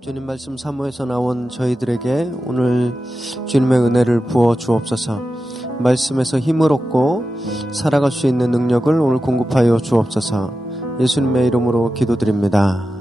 주님 말씀 사모에서 나온 저희들에게 오늘 주님의 은혜를 부어 주옵소서. 말씀에서 힘을 얻고 살아갈 수 있는 능력을 오늘 공급하여 주옵소서. 예수님의 이름으로 기도드립니다.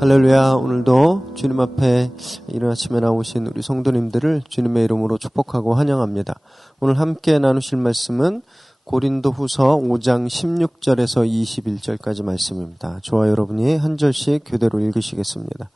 할렐루야. 오늘도 주님 앞에 이른 아침에 나오신 우리 성도님들을 주님의 이름으로 축복하고 환영합니다. 오늘 함께 나누실 말씀은 고린도 후서 5장 16절에서 21절까지 말씀입니다. 저와 여러분이 한 절씩 교대로 읽으시겠습니다.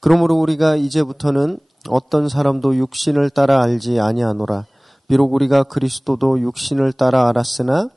그러므로 우리가 이제부터는 어떤 사람도 육신을 따라 알지 아니하노라. 비록 우리가 그리스도도 육신을 따라 알았으나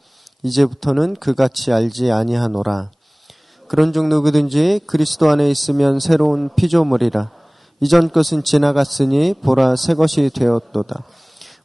이제부터는 그같이 알지 아니하노라. 그런 중 누구든지 그리스도 안에 있으면 새로운 피조물이라. 이전 것은 지나갔으니 보라 새 것이 되었도다.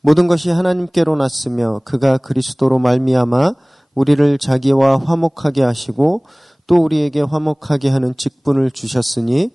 모든 것이 하나님께로 났으며 그가 그리스도로 말미암아 우리를 자기와 화목하게 하시고 또 우리에게 화목하게 하는 직분을 주셨으니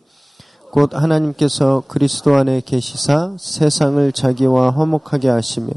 곧 하나님께서 그리스도 안에 계시사 세상을 자기와 화목하게 하시며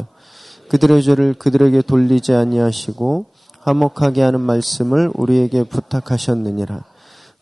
그들의 죄를 그들에게 돌리지 아니하시고 화목하게 하는 말씀을 우리에게 부탁하셨느니라.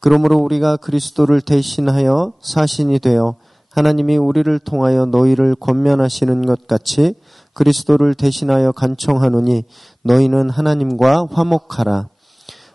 그러므로 우리가 그리스도를 대신하여 사신이 되어 하나님이 우리를 통하여 너희를 권면하시는 것 같이 그리스도를 대신하여 간청하노니 너희는 하나님과 화목하라.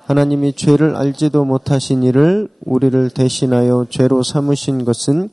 하나님이 죄를 알지도 못하신 이를 우리를 대신하여 죄로 삼으신 것은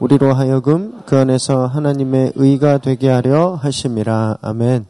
우리로 하여금 그 안에서 하나님의 의가 되게 하려 하심이라. 아멘.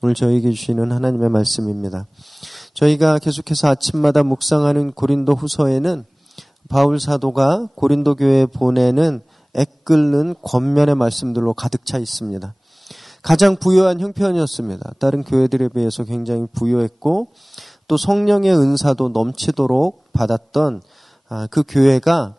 오늘 저에게 주시는 하나님의 말씀입니다. 저희가 계속해서 아침마다 묵상하는 고린도 후서에는 바울 사도가 고린도 교회에 보내는 애끓는 권면의 말씀들로 가득 차 있습니다. 가장 부유한 형편이었습니다. 다른 교회들에 비해서 굉장히 부유했고 또 성령의 은사도 넘치도록 받았던 아, 그 교회가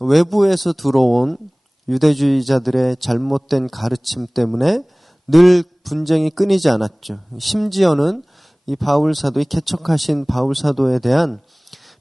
외부에서 들어온 유대주의자들의 잘못된 가르침 때문에 늘 분쟁이 끊이지 않았죠. 심지어는 이 바울 사도의 개척하신 바울 사도에 대한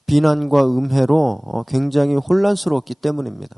비난과 음해로 어, 굉장히 혼란스러웠기 때문입니다.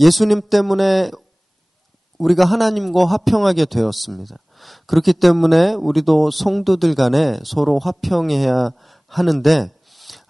예수님 때문에 우리가 하나님과 화평하게 되었습니다. 그렇기 때문에 우리도 성도들 간에 서로 화평해야 하는데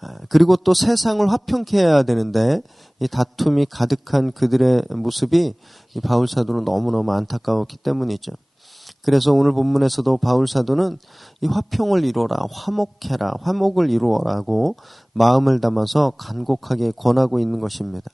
아, 그리고 또 세상을 화평케 해야 되는데 이 다툼이 가득한 그들의 모습이 이 바울 사도는 너무너무 안타까웠기 때문이죠. 그래서 오늘 본문에서도 바울 사도는 이 화평을 이루어라, 화목해라, 화목을 이루어라고 마음을 담아서 간곡하게 권하고 있는 것입니다.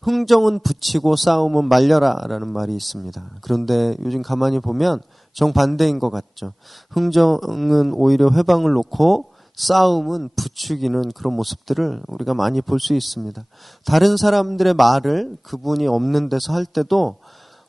흥정은 붙이고 싸움은 말려라라는 말이 있습니다. 그런데 요즘 가만히 보면 정반대인 것 같죠. 흥정은 오히려 회방을 놓고 싸움은 부추기는 그런 모습들을 우리가 많이 볼 수 있습니다. 다른 사람들의 말을 그분이 없는 데서 할 때도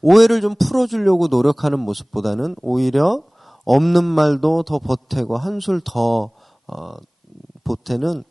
오해를 좀 풀어주려고 노력하는 모습보다는 오히려 없는 말도 더 보태고 한술 더 어, 보태는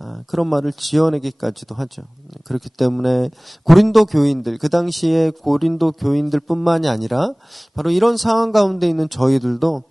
아, 그런 말을 지어내기까지도 하죠. 그렇기 때문에 고린도 교인들, 그 당시에 고린도 교인들 뿐만이 아니라 바로 이런 상황 가운데 있는 저희들도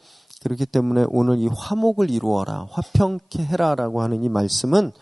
그렇기 때문에 오늘 이 화목을 이루어라, 화평케 해라 라고 하는 이 말씀은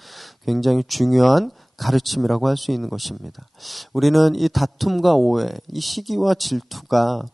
굉장히 중요한 가르침이라고 할 수 있는 것입니다. 우리는 이 다툼과 오해, 이 시기와 질투가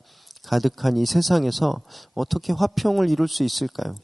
가득한 이 세상에서 어떻게 화평을 이룰 수 있을까요?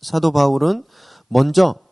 사도 바울은 먼저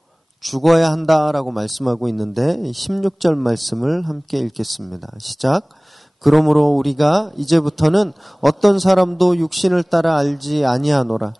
죽어야 한다라고 말씀하고 있는데 16절 말씀을 함께 읽겠습니다. 시작. 그러므로 우리가 이제부터는 어떤 사람도 육신을 따라 알지 아니하노라.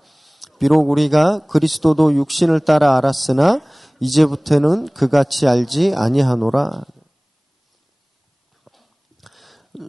비록 우리가 그리스도도 육신을 따라 알았으나 이제부터는 그같이 알지 아니하노라.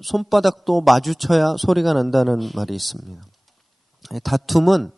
손바닥도 마주쳐야 소리가 난다는 말이 있습니다. 다툼은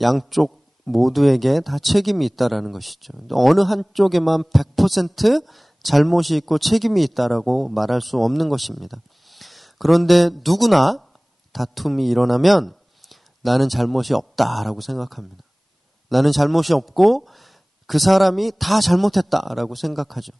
양쪽 모두에게 다 책임이 있다라는 것이죠. 어느 한쪽에만 100% 잘못이 있고 책임이 있다라고 말할 수 없는 것입니다. 그런데 누구나 다툼이 일어나면 나는 잘못이 없다라고 생각합니다. 나는 잘못이 없고 그 사람이 다 잘못했다라고 생각하죠.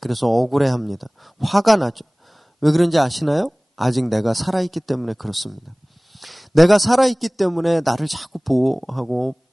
그래서 억울해 합니다. 화가 나죠. 왜 그런지 아시나요? 아직 내가 살아있기 때문에 그렇습니다. 내가 살아있기 때문에 나를 자꾸 보호하고 아,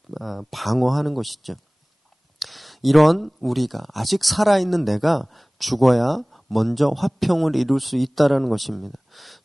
방어하는 것이죠. 이런 우리가 아직 살아있는 내가 죽어야 먼저 화평을 이룰 수 있다라는 것입니다.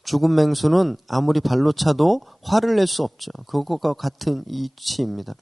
죽은 맹수는 아무리 발로 차도 화를 낼 수 없죠. 그것과 같은 이치입니다.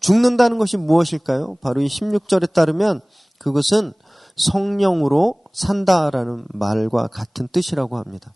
죽는다는 것이 무엇일까요? 바로 이 16절에 따르면 그것은 성령으로 산다라는 말과 같은 뜻이라고 합니다.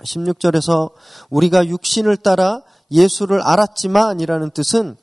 16절에서 우리가 육신을 따라 예수를 알았지만이라는 뜻은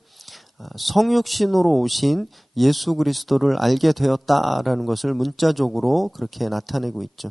성육신으로 오신 예수 그리스도를 알게 되었다라는 것을 문자적으로 그렇게 나타내고 있죠.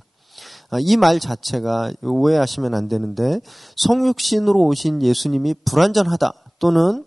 이 말 자체가 오해하시면 안 되는데 성육신으로 오신 예수님이 불완전하다 또는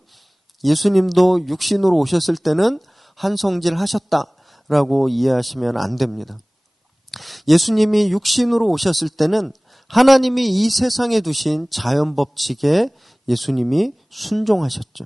예수님도 육신으로 오셨을 때는 한성질 하셨다라고 이해하시면 안 됩니다. 예수님이 육신으로 오셨을 때는 하나님이 이 세상에 두신 자연 법칙에 예수님이 순종하셨죠.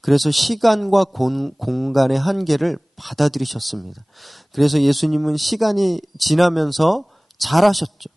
그래서 시간과 공, 간의 한계를 받아들이셨습니다. 그래서 예수님은 시간이 지나면서 잘하셨죠.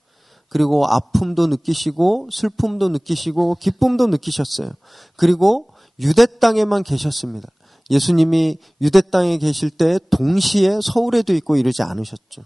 그리고 아픔도 느끼시고 슬픔도 느끼시고 기쁨도 느끼셨어요. 그리고 유대 땅에만 계셨습니다. 예수님이 유대 땅에 계실 때 동시에 서울에도 있고 이러지 않으셨죠.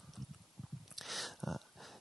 아,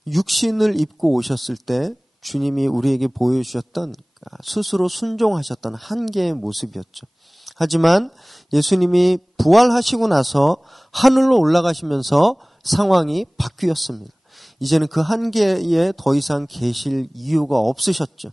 육신을 입고 오셨을 때 주님이 우리에게 보여주셨던 아, 스스로 순종하셨던 한계의 모습이었죠. 하지만 예수님이 부활하시고 나서 하늘로 올라가시면서 상황이 바뀌었습니다. 이제는 그 한계에 더 이상 계실 이유가 없으셨죠.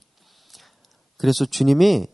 그래서 주님이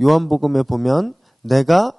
요한복음에 보면 내가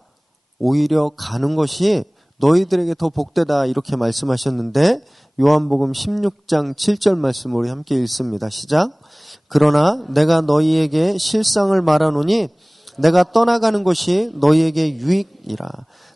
오히려 가는 것이 너희들에게 더 복되다 이렇게 말씀하셨는데 요한복음 16장 7절 말씀 우리 함께 읽습니다. 시작. 그러나 내가 너희에게 실상을 말하노니 내가 떠나가는 것이 너희에게 유익이라.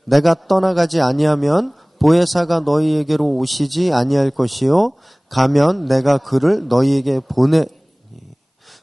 내가 떠나가지 아니하면 보혜사가 너희에게로 오시지 아니할 것이요 가면 내가 그를 너희에게 보내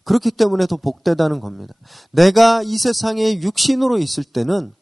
그렇기 때문에 더 복되다는 겁니다. 내가 이 세상에 육신으로 있을 때는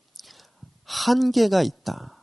한계가 있다.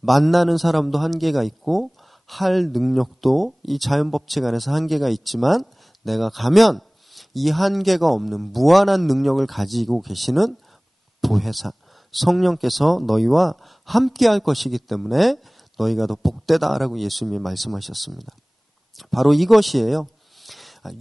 만나는 사람도 한계가 있고 할 능력도 이 자연 법칙 안에서 한계가 있지만 내가 가면 이 한계가 없는 무한한 능력을 가지고 계시는 보혜사 성령께서 너희와 함께 할 것이기 때문에 너희가 더 복되다라고 예수님이 말씀하셨습니다. 바로 이것이에요.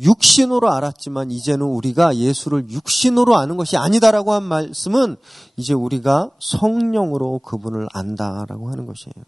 육신으로 알았지만 이제는 우리가 예수를 육신으로 아는 것이 아니다라고 한 말씀은 이제 우리가 성령으로 그분을 안다라고 하는 것이에요.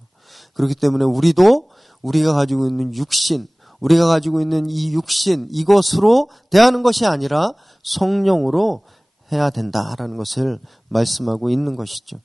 그렇기 때문에 우리도 우리가 가지고 있는 육신, 우리가 가지고 있는 이 육신, 이것으로 대하는 것이 아니라 성령으로 해야 된다라는 것을 말씀하고 있는 것이죠.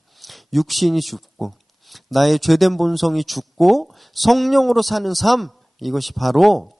육신이 죽고, 나의 죄된 본성이 죽고, 성령으로 사는 삶, 이것이 바로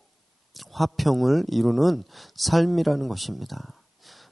화평을 이루는 삶이라는 것입니다.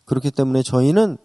그렇기 때문에 저희는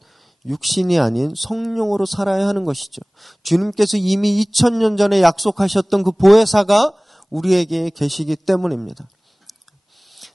육신이 아닌 성령으로 살아야 하는 것이죠. 주님께서 이미 2000년 전에 약속하셨던 그 보혜사가 우리에게 계시기 때문입니다.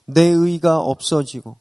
내 의가 없어지고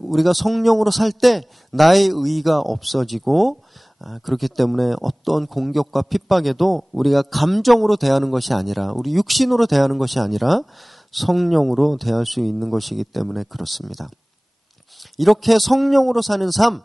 우리가 성령으로 살 때 나의 의가 없어지고 아, 그렇기 때문에 어떤 공격과 핍박에도 우리가 감정으로 대하는 것이 아니라 우리 육신으로 대하는 것이 아니라 성령으로 대할 수 있는 것이기 때문에 그렇습니다. 이렇게 성령으로 사는 삶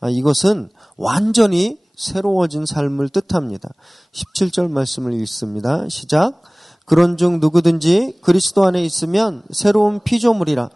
아, 이것은 완전히 새로워진 삶을 뜻합니다. 17절 말씀을 읽습니다. 시작. 그런 중 누구든지 그리스도 안에 있으면 새로운 피조물이라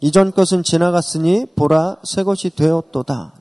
이전 것은 지나갔으니 보라 새 것이 되었도다.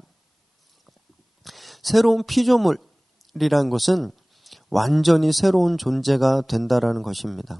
새로운 피조물이란 것은 완전히 새로운 존재가 된다라는 것입니다.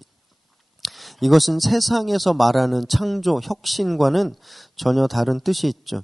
이것은 세상에서 말하는 창조, 혁신과는 전혀 다른 뜻이 있죠.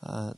아,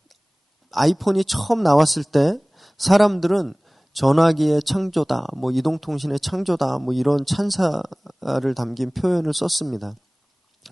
아이폰이 처음 나왔을 때 사람들은 전화기의 창조다, 뭐 이동통신의 창조다, 뭐 이런 찬사를 담긴 표현을 썼습니다.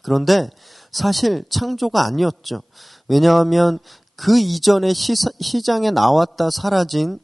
그런데 사실 창조가 아니었죠. 왜냐하면 그 이전에 시장에 나왔다 사라진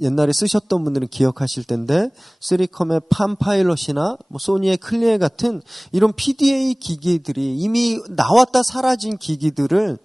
옛날에 쓰셨던 분들은 기억하실 텐데 쓰리컴의 팜파일럿이나 뭐 소니의 클리에 같은 이런 PDA 기기들이 이미 나왔다 사라진 기기들을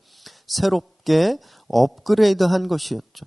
새롭게 업그레이드한 것이었죠.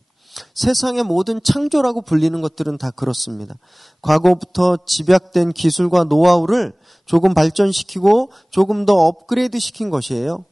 세상의 모든 창조라고 불리는 것들은 다 그렇습니다. 과거부터 집약된 기술과 노하우를 조금 발전시키고 조금 더 업그레이드 시킨 것이에요.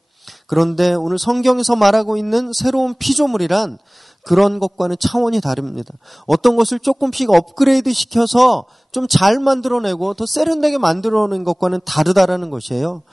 그런데 오늘 성경에서 말하고 있는 새로운 피조물이란 그런 것과는 차원이 다릅니다. 어떤 것을 조금씩 업그레이드 시켜서 좀 잘 만들어내고 더 세련되게 만들어낸 것과는 다르다라는 것이에요.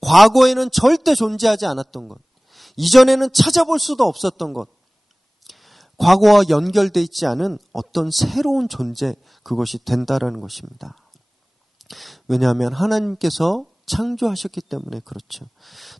과거에는 절대 존재하지 않았던 것. 이전에는 찾아볼 수도 없었던 것. 과거와 연결되어 있지 않은 어떤 새로운 존재, 그것이 된다라는 것입니다. 왜냐하면 하나님께서 창조하셨기 때문에 그렇죠.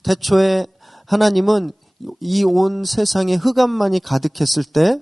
태초에 하나님은 이 온 세상에 흑암만이 가득했을 때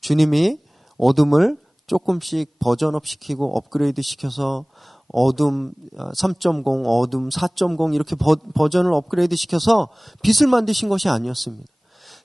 주님이 어둠을 조금씩 버전업 시키고 업그레이드 시켜서 어둠 3.0, 어둠 4.0 이렇게 버, 버전을 업그레이드 시켜서 빛을 만드신 것이 아니었습니다.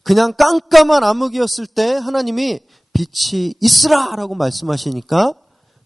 그냥 깜깜한 암흑이었을 때 하나님이 빛이 있으라 라고 말씀하시니까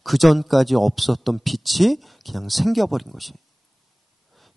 그 전까지 없었던 빛이 그냥 생겨버린 것이에요.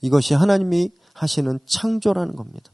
이것이 하나님이 하시는 창조라는 겁니다.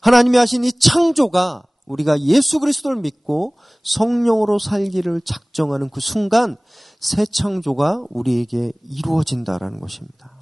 하나님이 하신 이 창조가 우리가 예수 그리스도를 믿고 성령으로 살기를 작정하는 그 순간 새 창조가 우리에게 이루어진다라는 것입니다.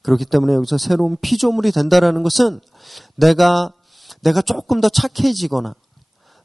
그렇기 때문에 여기서 새로운 피조물이 된다라는 것은 내가 내가 조금 더 착해지거나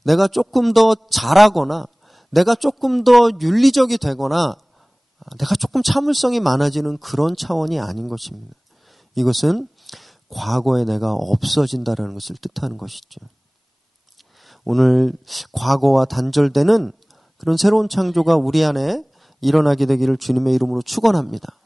내가 조금 더 잘하거나 내가 조금 더 윤리적이 되거나 내가 조금 참을성이 많아지는 그런 차원이 아닌 것입니다. 이것은 과거에 내가 없어진다라는 것을 뜻하는 것이죠. 오늘 과거와 단절되는 그런 새로운 창조가 우리 안에 일어나게 되기를 주님의 이름으로 축원합니다.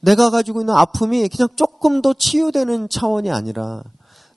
내가 가지고 있는 아픔이 그냥 조금 더 치유되는 차원이 아니라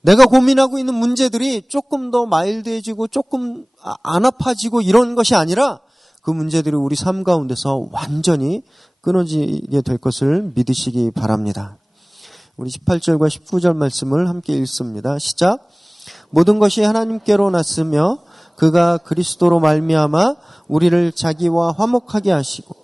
내가 고민하고 있는 문제들이 조금 더 마일드해지고 조금 아, 안 아파지고 이런 것이 아니라 그 문제들이 우리 삶 가운데서 완전히 끊어지게 될 것을 믿으시기 바랍니다. 우리 18절과 19절 말씀을 함께 읽습니다. 시작. 모든 것이 하나님께로 났으며 그가 그리스도로 말미암아 우리를 자기와 화목하게 하시고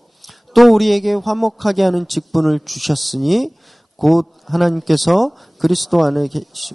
또 우리에게 화목하게 하는 직분을 주셨으니 곧 하나님께서 그리스도 안에 계시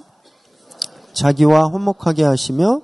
자기와 화목하게 하시며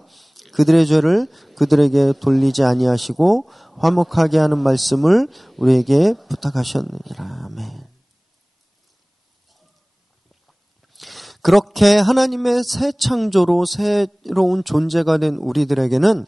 그들의 죄를 그들에게 돌리지 아니하시고 화목하게 하는 말씀을 우리에게 부탁하셨느니라. 아멘. 그렇게 하나님의 새 창조로 새로운 존재가 된 우리들에게는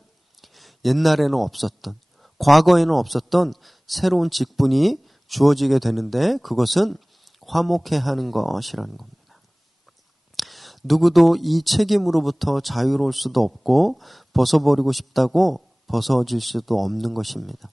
옛날에는 없었던, 과거에는 없었던 새로운 직분이 주어지게 되는데 그것은 화목해 하는 것이라는 겁니다. 누구도 이 책임으로부터 자유로울 수도 없고 벗어버리고 싶다고 벗어질 수도 없는 것입니다.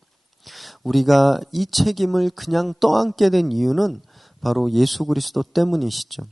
우리가 이 책임을 그냥 떠안게 된 이유는 바로 예수 그리스도 때문이시죠.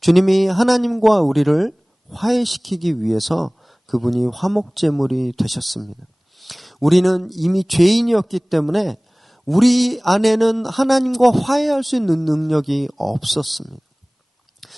주님이 하나님과 우리를 화해시키기 위해서 그분이 화목제물이 되셨습니다. 우리는 이미 죄인이었기 때문에 우리 안에는 하나님과 화해할 수 있는 능력이 없었습니다.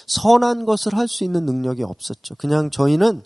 선한 것을 할 수 있는 능력이 없었죠. 그냥 저희는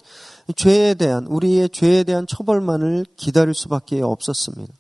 죄에 대한, 우리의 죄에 대한 처벌만을 기다릴 수밖에 없었습니다.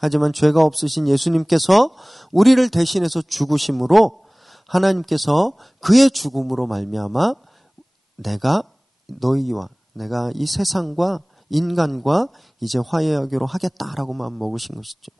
하지만 죄가 없으신 예수님께서 우리를 대신해서 죽으심으로 하나님께서 그의 죽음으로 말미암아 내가 너희와 내가 이 세상과 인간과 이제 화해하기로 하겠다라고 마음 먹으신 것이죠.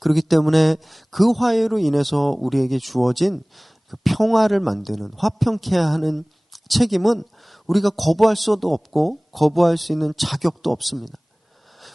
그렇기 때문에 그 화해로 인해서 우리에게 주어진 그 평화를 만드는 화평케 하는 책임은 우리가 거부할 수도 없고 거부할 수 있는 자격도 없습니다.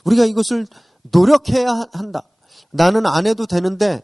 우리가 이것을 노력해야 한다. 나는 안 해도 되는데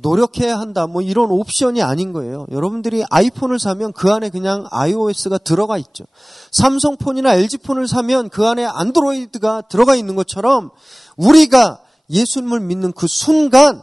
노력해야 한다. 뭐 이런 옵션이 아닌 거예요. 여러분들이 아이폰을 사면 그 안에 그냥 iOS가 들어가 있죠. 삼성폰이나 LG폰을 사면 그 안에 안드로이드가 들어가 있는 것처럼 우리가 예수님을 믿는 그 순간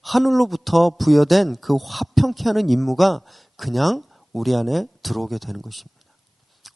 하늘로부터 부여된 그 화평케 하는 임무가 그냥 우리 안에 들어오게 되는 것입니다.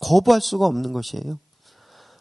거부할 수가 없는 것이에요.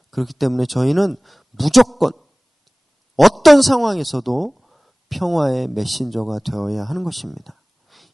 그렇기 때문에 저희는 무조건 어떤 상황에서도 평화의 메신저가 되어야 하는 것입니다.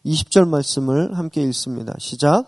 20절 말씀을 함께 읽습니다. 시작.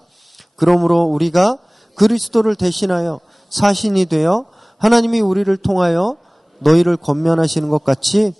그러므로 우리가 그리스도를 대신하여 사신이 되어 하나님이 우리를 통하여 너희를 건면하시는 것 같이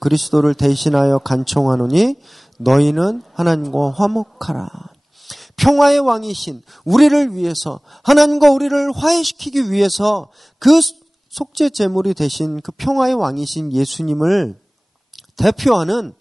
그리스도를 대신하여 간청하노니 너희는 하나님과 화목하라. 평화의 왕이신 우리를 위해서 하나님과 우리를 화해시키기 위해서 그 속죄 제물이 되신 그 평화의 왕이신 예수님을 대표하는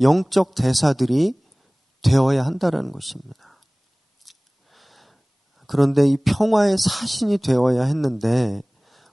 영적 대사들이 되어야 한다라는 것입니다. 그런데 이 평화의 사신이 되어야 했는데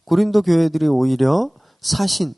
고린도 교회들이 오히려 사신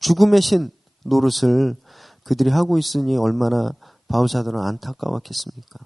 죽음의 신 노릇을 그들이 하고 있으니 얼마나 바울사들은 안타까웠겠습니까?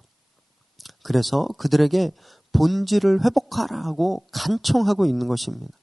그래서 그들에게 본질을 회복하라 고 간청하고 있는 것입니다.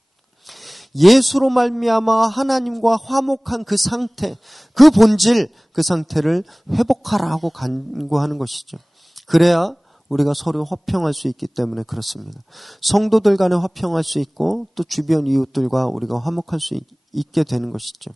예수로 말미암아 하나님과 화목한 그 상태, 그 본질, 그 상태를 회복하라고 간구하는 것이죠. 그래야 우리가 서로 화평할 수 있기 때문에 그렇습니다. 성도들 간에 화평할 수 있고 또 주변 이웃들과 우리가 화목할 수 있 게 되는 것이죠.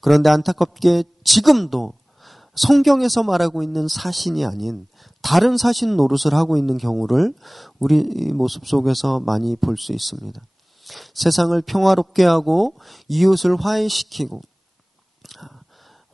그런데 안타깝게 지금도 성경에서 말하고 있는 사신이 아닌 다른 사신 노릇을 하고 있는 경우를 우리 모습 속에서 많이 볼 수 있습니다. 세상을 평화롭게 하고 이웃을 화해시키고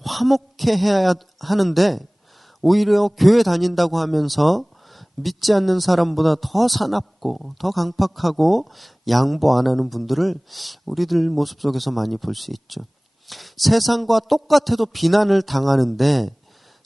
화목해 해야 하는데 오히려 교회 다닌다고 하면서 믿지 않는 사람보다 더 사납고 더 강팍하고 양보 안 하는 분들을 우리들 모습 속에서 많이 볼 수 있죠. 세상과 똑같아도 비난을 당하는데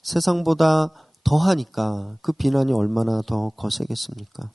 세상보다 더 하니까 그 비난이 얼마나 더 거세겠습니까?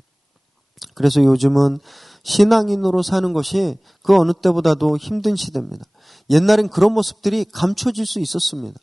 그래서 요즘은 신앙인으로 사는 것이 그 어느 때보다도 힘든 시대입니다. 옛날엔 그런 모습들이 감춰질 수 있었습니다.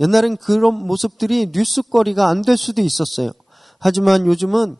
옛날엔 그런 모습들이 뉴스거리가 안 될 수도 있었어요. 하지만 요즘은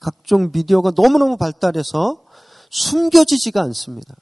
각종 미디어가 너무너무 발달해서 숨겨지지가 않습니다.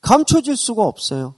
감춰질 수가 없어요.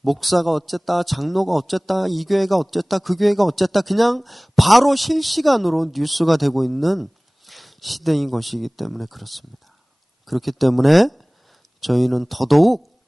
목사가 어쨌다, 장로가 어쨌다, 이 교회가 어쨌다, 그 교회가 어쨌다, 그냥 바로 실시간으로 뉴스가 되고 있는 시대인 것이기 때문에 그렇습니다. 그렇기 때문에 저희는 더더욱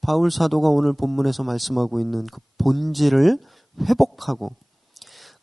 바울 사도가 오늘 본문에서 말씀하고 있는 그 본질을 회복하고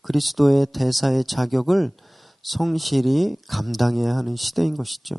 그리스도의 대사의 자격을 성실히 감당해야 하는 시대인 것이죠.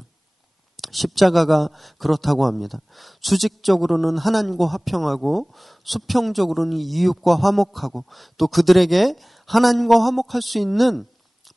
십자가가 그렇다고 합니다. 수직적으로는 하나님과 화평하고 수평적으로는 이웃과 화목하고 또 그들에게 하나님과 화목할 수 있는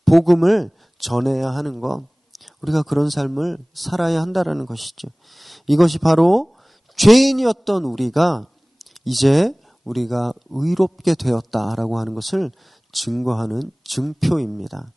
복음을 전해야 하는 것. 우리가 그런 삶을 살아야 한다라는 것이죠. 이것이 바로 죄인이었던 우리가 이제 우리가 의롭게 되었다라고 하는 것을 증거하는 증표입니다.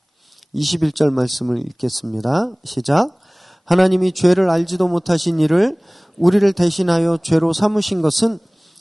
21절 말씀을 읽겠습니다. 시작. 하나님이 죄를 알지도 못하신 이를 우리를 대신하여 죄로 삼으신 것은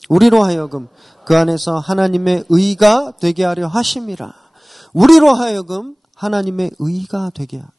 우리로 하여금 그 안에서 하나님의 의가 되게 하려 하심이라. 우리로 하여금 하나님의 의가 되게 하라.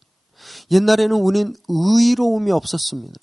옛날에는 우리는 의로움이 없었습니다.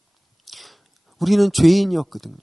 우리는 죄인이었거든요.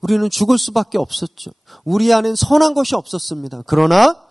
우리는 죽을 수밖에 없었죠. 우리 안엔 선한 것이 없었습니다. 그러나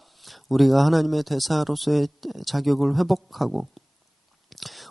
우리가 하나님의 대사로서의 자격을 회복하고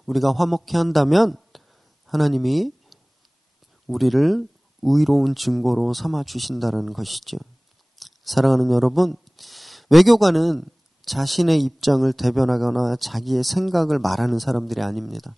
우리가 화목해 한다면 하나님이 우리를 의로운 증거로 삼아 주신다는 것이죠. 사랑하는 여러분, 외교관은 자신의 입장을 대변하거나 자기의 생각을 말하는 사람들이 아닙니다.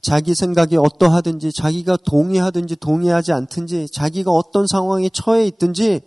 자기 생각이 어떠하든지 자기가 동의하든지 동의하지 않든지 자기가 어떤 상황에 처해 있든지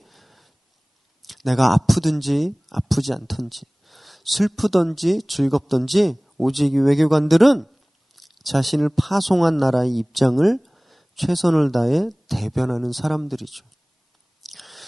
내가 아프든지 아프지 않든지 슬프든지 즐겁든지 오직 외교관들은 자신을 파송한 나라의 입장을 최선을 다해 대변하는 사람들이죠.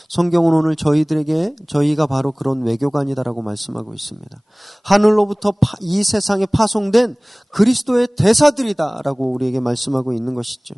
성경은 오늘 저희들에게 저희가 바로 그런 외교관이다라고 말씀하고 있습니다. 하늘로부터 이 세상에 파송된 그리스도의 대사들이다라고 우리에게 말씀하고 있는 것이죠.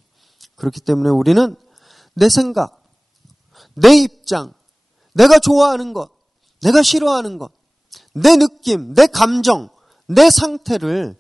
그렇기 때문에 우리는 내 생각, 내 입장, 내가 좋아하는 것, 내가 싫어하는 것, 내 느낌, 내 감정, 내 상태를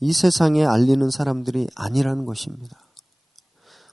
이 세상에 알리는 사람들이 아니라는 것입니다.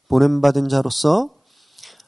보냄받은 자로서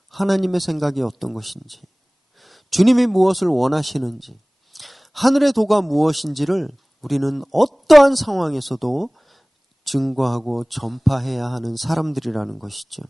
하나님의 생각이 어떤 것인지, 주님이 무엇을 원하시는지, 하늘의 도가 무엇인지를 우리는 어떠한 상황에서도 증거하고 전파해야 하는 사람들이라는 것이죠.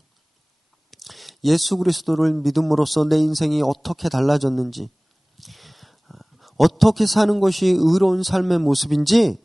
예수 그리스도를 믿음으로써 내 인생이 어떻게 달라졌는지, 어떻게 사는 것이 의로운 삶의 모습인지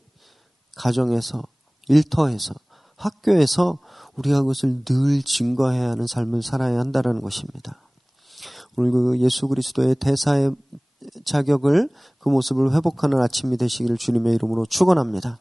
가정에서, 일터에서, 학교에서 우리가 그것을 늘 증거해야 하는 삶을 살아야 한다는 것입니다. 오늘 그 예수 그리스도의 대사의 자격을 그 모습을 회복하는 아침이 되시기를 주님의 이름으로 축원합니다.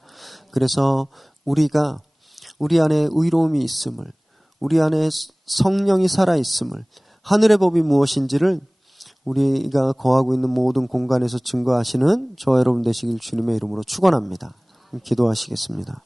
그래서 우리가 우리 안에 의로움이 있음을, 우리 안에 성령이 살아 있음을, 하늘의 법이 무엇인지를 우리가 거하고 있는 모든 공간에서 증거하시는 저 여러분 되시길 주님의 이름으로 축원합니다. 기도하시겠습니다.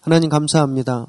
하나님 감사합니다.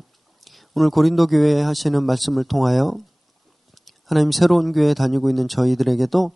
오늘 고린도 교회에 하시는 말씀을 통하여 하나님 새로운 교회에 다니고 있는 저희들에게도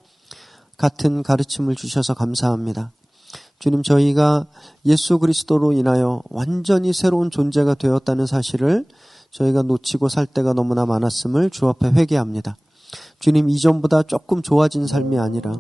같은 가르침을 주셔서 감사합니다. 주님 저희가 예수 그리스도로 인하여 완전히 새로운 존재가 되었다는 사실을 저희가 놓치고 살 때가 너무나 많았음을 주 앞에 회개합니다. 주님 이전보다 조금 좋아진 삶이 아니라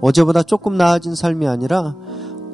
어제보다 조금 나아진 삶이 아니라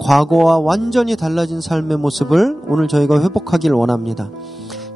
과거와 완전히 달라진 삶의 모습을 오늘 저희가 회복하길 원합니다.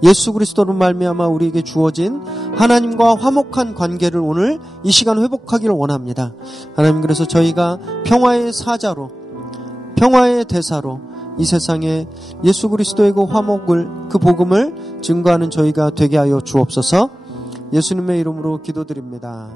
예수 그리스도로 말미암아 우리에게 주어진 하나님과 화목한 관계를 오늘 이 시간 회복하기를 원합니다. 하나님 그래서 저희가 평화의 사자로 평화의 대사로 이 세상에 예수 그리스도의 그 화목을 그 복음을 증거하는 저희가 되게 하여 주옵소서. 예수님의 이름으로 기도드립니다.